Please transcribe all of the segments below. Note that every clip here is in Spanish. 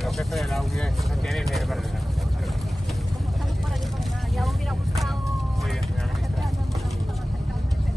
los jefes de la unidad de sociales de Barcelona. Estamos por aquí por nada. Ya hubiera gustado. Muy bien, señora ministra.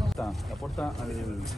Esta aporta al,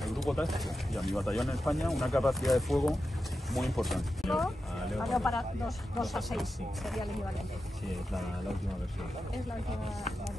al grupo TAC y a mi batallón en España una capacidad de fuego muy importante. Hablo ah, para 2 a 6, sería el equivalente. Sí, es la, la última versión. Es la última. la última.